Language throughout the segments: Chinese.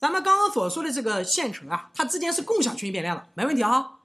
咱们刚刚所说的这个线程啊，它之间是共享全局变量的，没问题啊。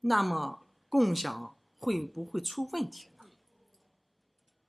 那么共享会不会出问题呢？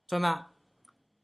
同学们，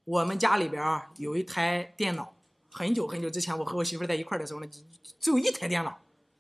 我们家里边啊有一台电脑，很久很久之前我和我媳妇在一块儿的时候呢，只只有一台电脑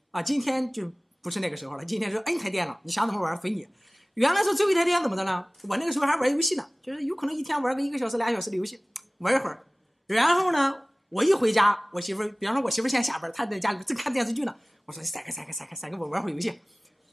啊。今天就不是那个时候了，今天是 N 台电脑，你想怎么玩随你。原来是只有一台电脑怎么的呢？我那个时候还玩游戏呢，就是有可能一天玩个一个小时、俩小时的游戏，玩一会儿。然后呢，我一回家，我媳妇儿，比方说我媳妇儿现在下班，她在家里正看电视剧呢。我说闪开闪开闪开闪开，我玩会儿游戏。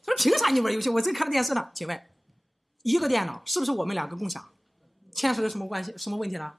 她说凭啥你玩游戏？我正看着电视呢。请问，一个电脑是不是我们两个共享？牵扯到什么关系？什么问题呢？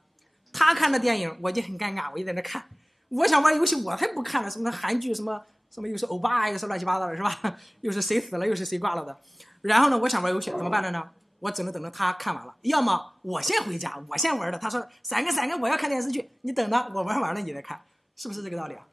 她看的电影，我就很尴尬，我就在那看。我想玩游戏，我才不看了。什么韩剧，什么什么又是欧巴，又是乱七八糟的，是吧？又是谁死了，又是谁挂了的。然后呢，我想玩游戏，怎么办的呢？我只能等着他看完了，要么我先回家，我先玩的。他说：“闪个闪个，我要看电视剧，你等着，我玩完了你再看，是不是这个道理啊？”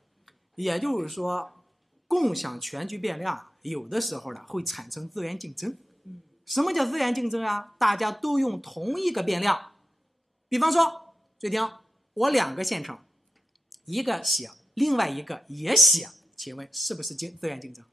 也就是说，共享全局变量有的时候呢会产生资源竞争。什么叫资源竞争啊？大家都用同一个变量，比方说，注意听，我两个线程，一个写，另外一个也写，请问是不是竞资源竞争？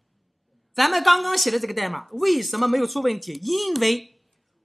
咱们刚刚写的这个代码为什么没有出问题？因为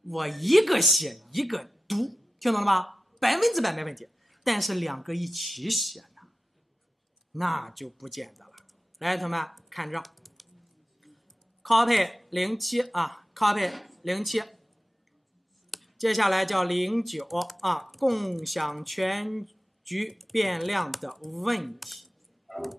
我一个写一个读，听懂了吧？百分之百没问题。但是两个一起写呢，那就不见得了。来，同学们看这，copy 零七啊，copy 零七，接下来叫零九啊，共享全局变量的问题，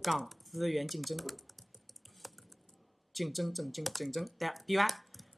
杠资源竞争，竞争正竞竞争的 b y。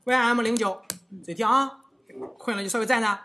Ym 零九，嘴听啊，困了就稍微站着。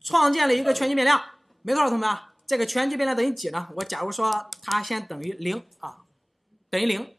创建了一个全局变量，没错，同学们，这个全局变量等于几呢？我假如说它先等于零啊，等于零，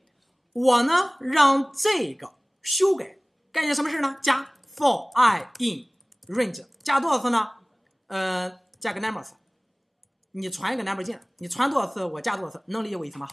我呢让这个修改，干件什么事呢？加 for i in range，加多少次呢？呃，加个 numbers，你传一个 number 进来，你传多少次我加多少次，能理解我意思吗？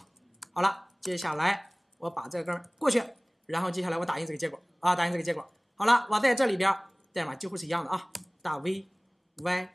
好了，接下来我把这根过去。然后接下来我打印这个结果啊，打印这个结果。好了，我在这里边代码几乎是一样的啊，打 v y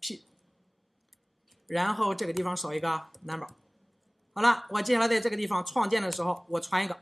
p，然后这个地方少一个 number。好了，我接下来在这个地方创建的时候，我传一个，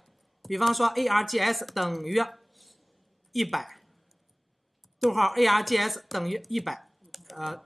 比方说 args 等于一百，逗号 args 等于一百，呃，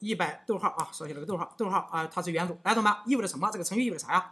一百逗号啊，少写了个逗号，逗号啊，它是元组。来，同学们，意味着什么？这个程序意味着啥呀？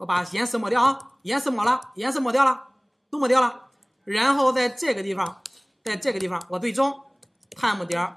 我把颜色抹掉啊，颜色抹了，颜色抹掉了，都抹掉了。然后在这个地方，在这个地方，我最终 time 点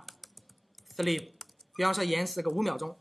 sleep，比方说延时个五秒钟，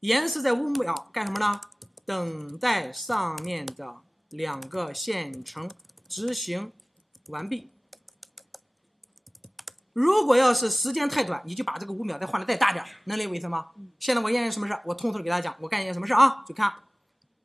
延时在五秒干什么呢？等待上面的两个线程执行完毕。如果要是时间太短，你就把这个五秒再换的再大点，能理解我意思吗？现在我验什么事？我通透的给大家讲，我干一件什么事啊？就看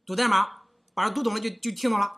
读代码。把它读懂了就就听懂了。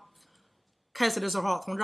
开始的时候，同志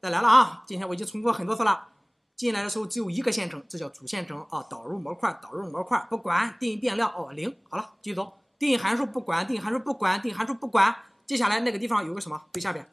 再来了啊！今天我已经重复很多次了。进来的时候只有一个线程，这叫主线程啊。导入模块，导入模块，不管定义变量哦，零。好了，继续走。定义函数不管，定义函数不管，定义函数不管。接下来那个地方有个什么？最下边，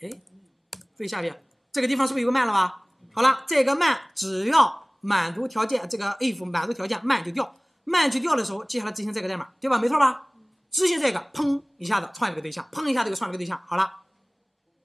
哎，最下边这个地方是不是有个慢了吧？好了，这个慢只要满足条件，这个 if 满足条件，慢就掉。慢就掉的时候，接下来执行这个代码，对吧？没错吧？执行这个，砰一下子创一个对象，砰一下这个创了个对象。好了，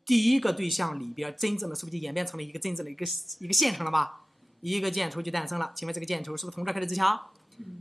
第一个对象里边真正的是不是就演变成了一个真正的一个一个线程了吧？一个箭头就诞生了。请问这个箭头是不是从这开始执行？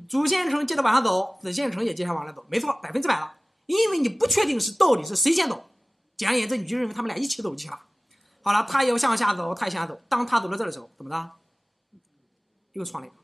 主线程接着往上走，子线程也接着往上走。没错，百分之百了。因为你不确定是到底是谁先走，简而言之，你就认为他们俩一起走就行了。好了，他要向下走，他也向下走。当他走到这的时候，怎么着？又创了一个。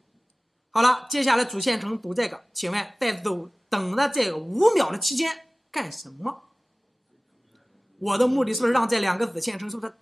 好了，接下来主线程读这个，请问在走。等的这个五秒的期间干什么？我的目的是不是让这两个子线程是不是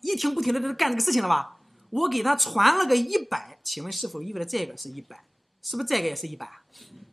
一停不停的在干这个事情了吧？我给他传了个一百，请问是否意味着这个是一百？是不是这个也是一百？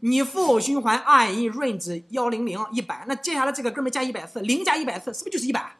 你 for 循环 i in range 幺零零一百，那接下来这个哥们加一百次，零加一百次，是不是就是一百？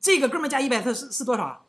这个哥们加一百次是是多少？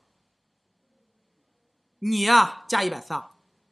你呀加一百次，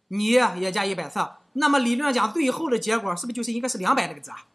你也加一百次。那么理论上讲，最后的结果是不是就是应该是两百那个字啊？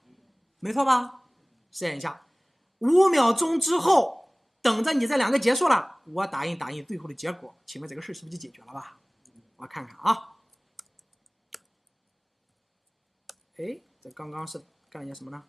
没错吧？试验一下，五秒钟之后，等着你这两个结束了，我打印打印最后的结果，请问这个事是不是就解决了吧？我看看啊，哎，这刚刚是干了些什么呢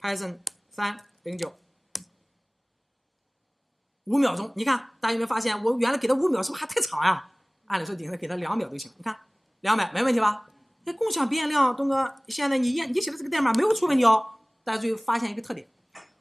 ？Python 三零九，五秒钟。你看，大家有没有发现，我原来给的五秒，是不是还太长呀？按理说顶多给他两秒都行。你看，两百没问题吧？那，共享变量，东哥，现在你验你写的这个代码没有出问题哦。大家注意发现一个特点，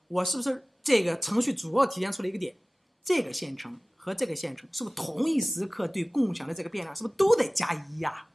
我是不是这个程序主要体现出了一个点？这个线程和这个线程是不是同一时刻对共享的这个变量是不是都得加一呀？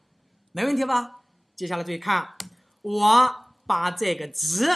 没问题吧？接下来注意看，我把这个值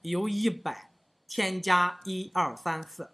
由一百添加一二三四，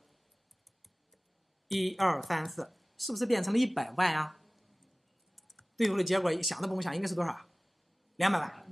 一二三四，是不是变成了一百万呀？最后的结果想都不用想，应该是多少？两百万。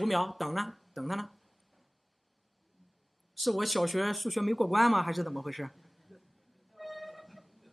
五秒等呢，等他呢。是我小学数学没过关吗？还是怎么回事？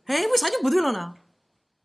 哎，为啥就不对了呢？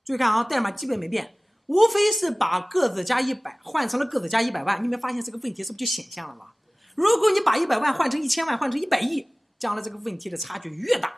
注意看啊，代码基本没变，无非是把个子加一百换成了个子加一百万。你没发现这个问题是不是就显现了吗？如果你把一百万换成一千万，换成一百亿，将来这个问题的差距越大，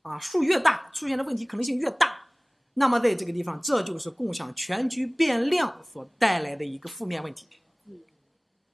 啊，数越大，出现的问题可能性越大，那么在这个地方，这就是共享全局变量所带来的一个负面问题。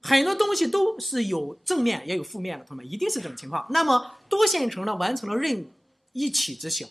很多东西都是有正面也有负面的，同学们一定是这种情况。那么多线程呢完成了任务一起执行，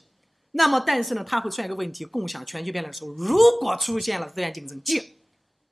那么但是呢它会出现一个问题：共享全局变量的时候，如果出现了资源竞争，即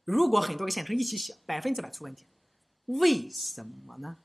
如果很多个线程一起写，百分之百出问题。为什么呢？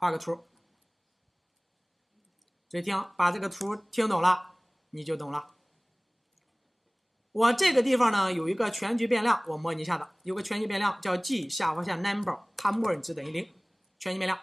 画个图，注意听，把这个图听懂了，你就懂了。我这个地方呢有一个全局变量，我模拟一下的，有个全局变量叫 g 下划线 number，它默认值等于零，全局变量。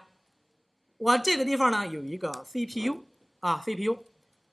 我这个地方呢有一个 CPU 啊 CPU，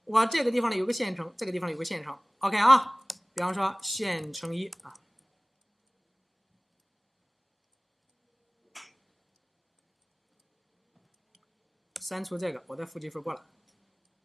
我这个地方呢有个线程，这个地方有个线程，OK 啊，比方说线程一啊，删除这个，我再复制一份过来。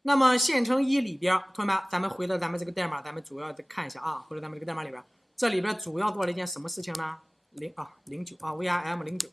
那么线程一里边，同学们，咱们回到咱们这个代码，咱们主要的看一下啊，回到咱们这个代码里边，这里边主要做了一件什么事情呢？零啊零九啊 VRM 零九，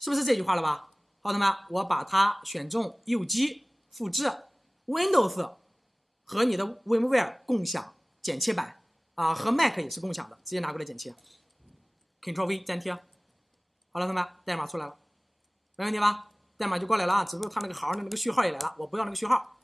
是不是这句话了吧？好，同学们，我把它选中，右击复制，Windows 和你的 VMware 共享剪切板啊，和 Mac 也是共享的，直接拿过来剪切，Ctrl V 粘贴，好了，同学们，代码出来了，没问题吧？代码就过来了啊，只不过它那个行的那个序号也来了，我不要那个序号。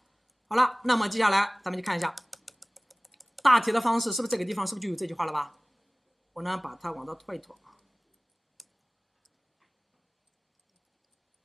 好了，那么接下来咱们就看一下大体的方式，是不是这个地方是不是就有这句话了吧？我呢把它往这拖一拖啊。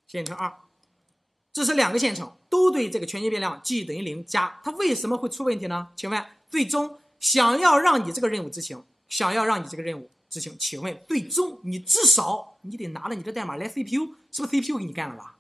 线程二，这是两个线程，都对这个全局变量 g 等于零加，它为什么会出问题呢？请问最终想要让你这个任务执行，想要让你这个任务。执行，请问最终你至少你得拿了你的代码来 CPU，是不是 CPU 给你干了吧？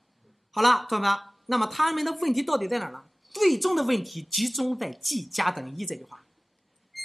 好了，同学们，那么他们的问题到底在哪呢？最终的问题集中在 g 加等于一这句话。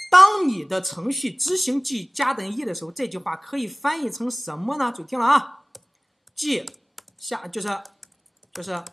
当你的程序执行 g 加等于一的时候，这句话可以翻译成什么呢？注意听了啊，g 下就是就是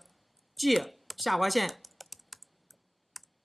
g 下划线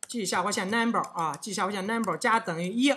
g 下划线 number 啊，g 下划线 number 加等于一，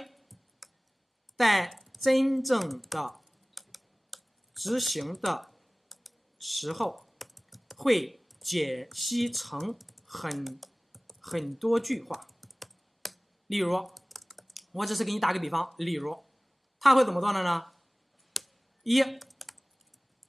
在真正的执行的时候，会解析成很很多句话。例如，我只是给你打个比方，例如，他会怎么做的呢？一，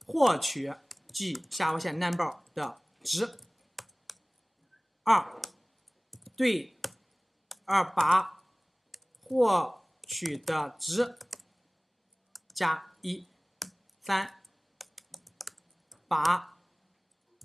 获取 g 下划线 number 的值。二，对，二把获取的值。加一，三，把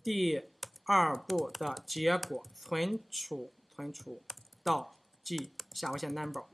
第二步的结果存储存储到 g 下划线 number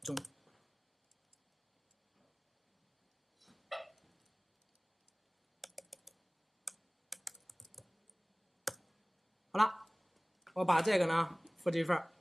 中。好了，我把这个呢复制一份。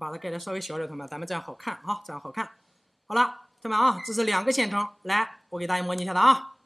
把它盖的稍微小点，同学们，咱们这样好看啊，这样好看。好了，同学们啊，这是两个线程，来，我给大家模拟一下子啊。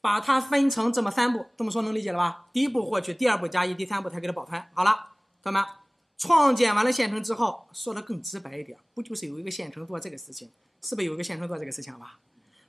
把它分成这么三步，这么说能理解了吧？第一步获取，第二步加一，第三步才给它保存。好了，同学们，创建完了线程之后，说的更直白一点，不就是有一个线程做这个事情，是不是有一个线程做这个事情了吧？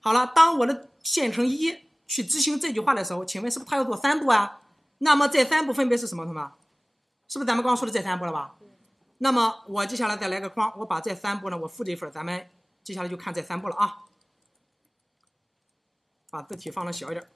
好了，当我的线程一去执行这句话的时候，请问是不是它要做三步啊？那么这三步分别是什么？同学们，是不是咱们刚刚说的这三步了吧？那么我接下来再来个框，我把这三步呢，我复制一份，咱们接下来就看这三步了啊。把字体放的小一点。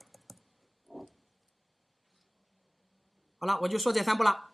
好了，我就说这三步了。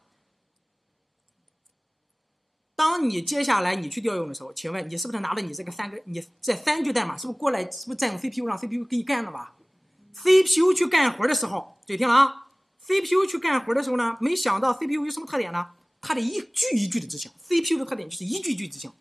当你接下来你去调用的时候，请问你是不是拿着你这个三个，你这三句代码是不是过来，是不是占用 CPU 让 CPU 给你干了吧？CPU 去干活的时候，注意听了啊！CPU 去干活的时候呢，没想到 CPU 有什么特点呢？它得一句一句的执行。CPU 的特点就是一句一句执行。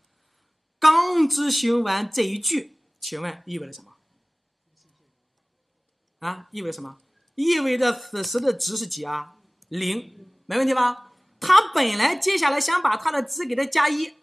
刚执行完这一句，请问意味着什么？啊，意味着什么？意味着此时的值是几啊？零，没问题吧？他本来接下来想把他的值给它加一，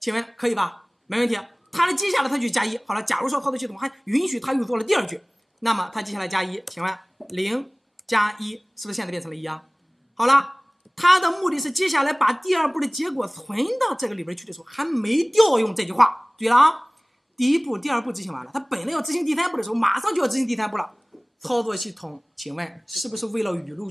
请问可以吧？没问题。他的接下来他就加一。好了，假如说操作系统还允许他又做了第二句，那么他接下来加一，请问零加一是不是现在变成了一啊？好了。他的目的是接下来把第二步的结果存到这个里边去的时候，还没调用这句话。对了啊，第一步、第二步执行完了，他本来要执行第三步的时候，马上就要执行第三步了。操作系统，请问是不是为了雨露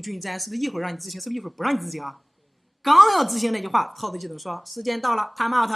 均沾？是不是一会儿让你执行，是不是一会儿不让你执行啊？刚要执行那句话，操作系统说时间到了，time out，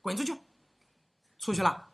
滚出去，出去了。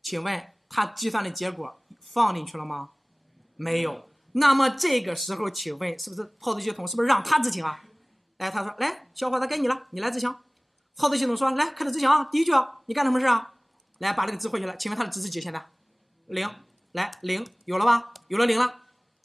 请问他计算的结果放进去了吗？没有。那么这个时候，请问是不是操作系统是不是让他执行啊？哎，他说：“来，小伙子，该你了，你来执行。”操作系统说：“来，开始执行啊！第一句啊，你干什么事啊？来，把这个值回去了。请问他的值是几？现在零。来，零有了吧？有了零了。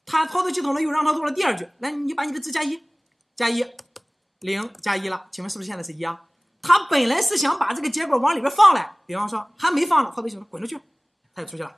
他操作系统呢又让他做了第二句，来，你把你的值加一，加一，零加一了。请问是不是现在是一啊？他本来是想把这个结果往里边放来，比方说还没放呢，操作系统滚出去，他就出去了。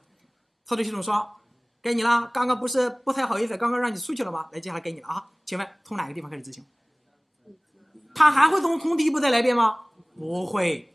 操作系统说：该你了。刚刚不是不太好意思，刚刚让你出去了吗？来，接下来该你了啊！请问从哪个地方开始执行？”他还会从从第一步再来一遍吗？不会，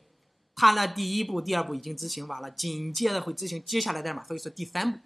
他的第一步、第二步已经执行完了，紧接着会执行接下来代码，所以说第三步。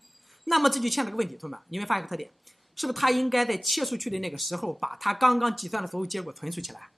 那么这就欠了个问题，同学们，你们发现一个特点，是不是他应该在切出去的那个时候，把他刚刚计算的所有结果存储起来？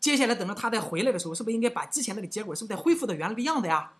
接下来等到他再回来的时候，是不是应该把之前那个结果，是不是再恢复到原来的样子呀？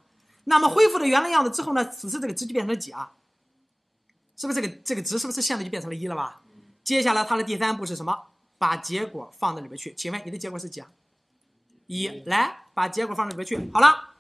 那么恢复到原来样子之后呢，此时这个值就变成了几啊？是不是这个这个值是不是现在就变成了一了吧？接下来他的第三步是什么？把结果放到里边去，请问你的结果是几啊？一，来把结果放到里边去。好了，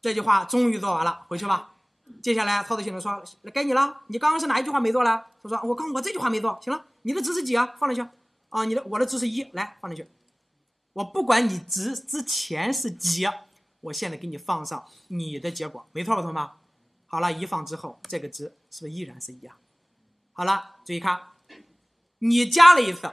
这句话终于做完了，回去吧。接下来操作系统说该你了，你刚刚是哪一句话没做了？他说我刚我这句话没做，行了，你的值是几啊？放进去。啊，你的我的值是一，来放进去。我不管你值之前是几，我现在给你放上你的结果，没错吧，同学们？好了，一放之后，这个值是不是依然是一啊？好了，注意看，你加了一次。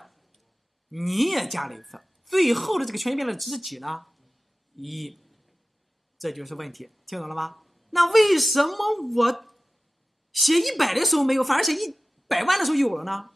你也加了一次，最后的这个权益变量值是几呢？一，这就是问题，听懂了吗？那为什么我写一百的时候没有，反而写一百万的时候有了呢？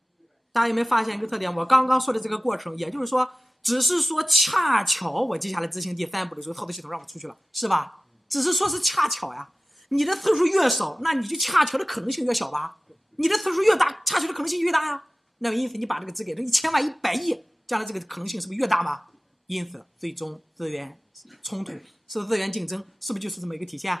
大家有没有发现一个特点？我刚刚说的这个过程，也就是说，只是说恰巧我接下来执行第三步的时候，操作系统让我出去了，是吧？只是说是恰巧呀。你的次数越少，那你就恰巧的可能性越小吧？你的次数越大，恰巧的可能性越大呀。那么因此，你把这个值给了一千万、一百亿，将来这个可能性是不是越大嘛？因此，最终资源冲突是资源竞争，是不是就是这么一个体现？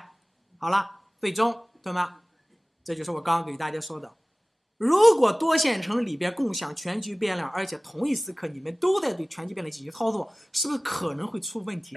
好了，最终同学们，这就是我刚刚给大家说的：如果多线程里边共享全局变量，而且同一时刻你们都在对全局变量进行操作，是不是可能会出问题？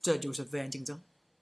这就是资源竞争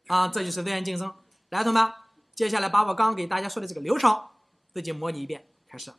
啊！这就是资源竞争。来，同学们，接下来把我刚刚给大家说的这个流程自己模拟一遍，开始。